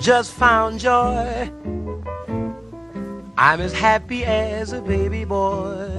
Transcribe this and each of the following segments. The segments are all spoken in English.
just found joy. I'm as happy as a baby boy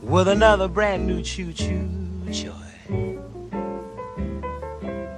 with another brand new choo choo joy.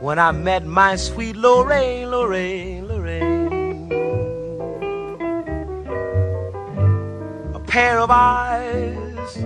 When I met my sweet Lorraine, Lorraine, Lorraine, a pair of eyes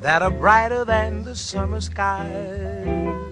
that are brighter than the summer skies.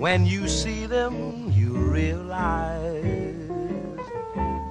When you see them, you realize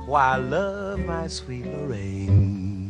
why I love my sweet Lorraine.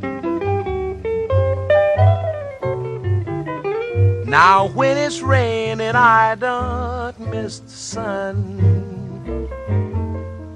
Now when it's raining, I don't miss the sun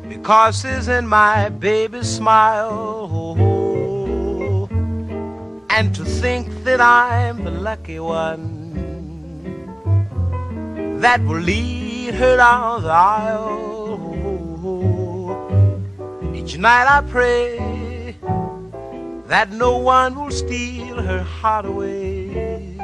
because it's in my baby's smile. Oh, and to think that I'm the lucky one that will lead her down the aisle. Each night I pray that no one will steal her heart away.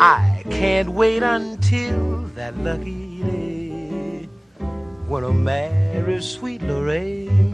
I can't wait until that lucky day when I marry sweet Lorraine.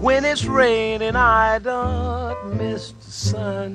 When it's raining, I don't miss the sun.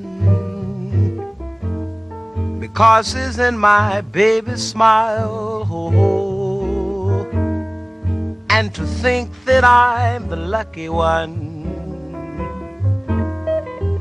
Because it's in my baby's smile. And to think that I'm the lucky one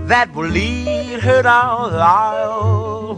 that will lead her down the aisle.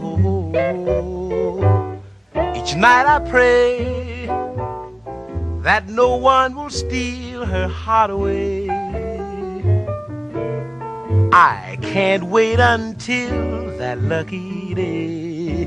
Each night I pray that no one will steal her heart away. I can't wait until that lucky day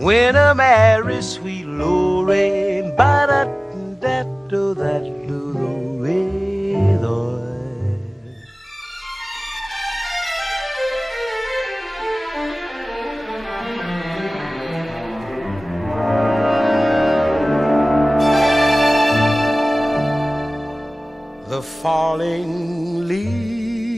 when I marry sweet Lorraine. Ba da da do that oh,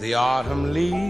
the autumn leaves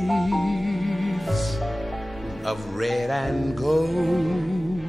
of red and gold.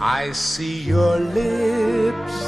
I see your lips,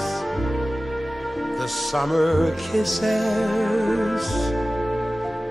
the summer kisses,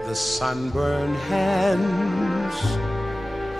the sunburned hands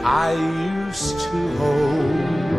I used to hold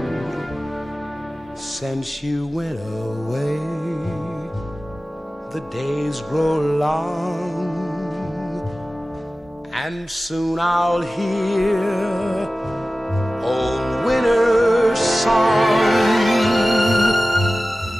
since you went away. The days grow long, and soon I'll hear old winter's song.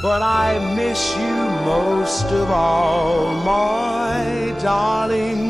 But I miss you most of all, my darling.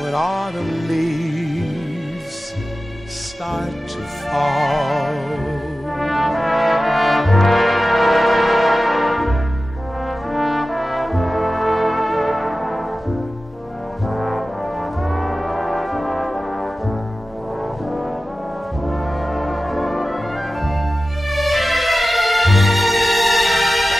When autumn leaves start to fall.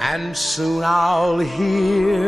and soon I'll hear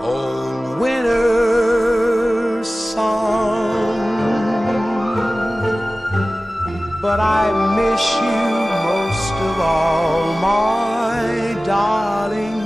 old winter's song. But I miss you most of all, my darling,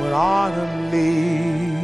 when autumn leaves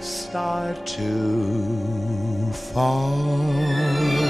start to fall.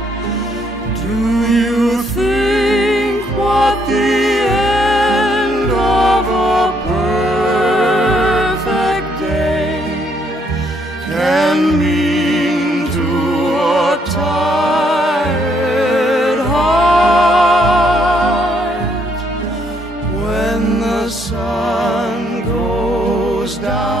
goes down.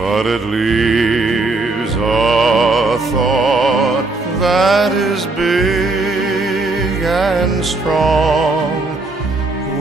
but it leaves a thought that is big and strong,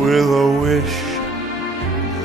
with a wish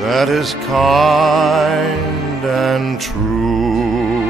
that is kind and true.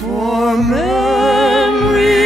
For memory.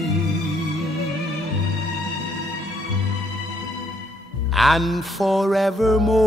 and forevermore.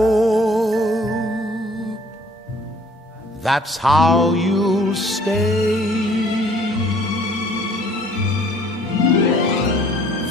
That's how you'll stay.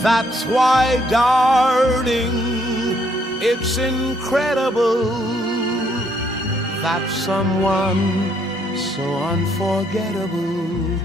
That's why, darling, it's incredible that someone so unforgettable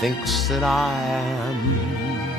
thinks that I am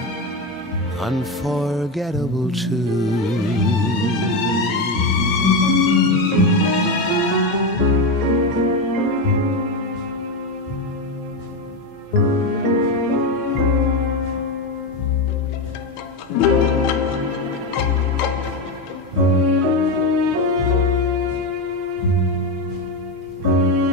unforgettable too.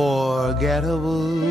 Unforgettable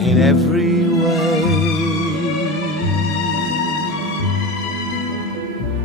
in every way.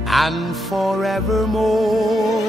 And forevermore,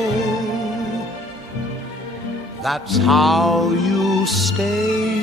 that's how you stay.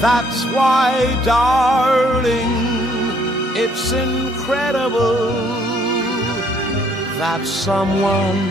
That's why, darling, it's incredible that someone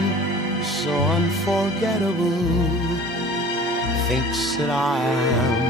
so unforgettable thinks that I am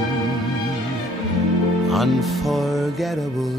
unforgettable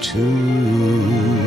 too.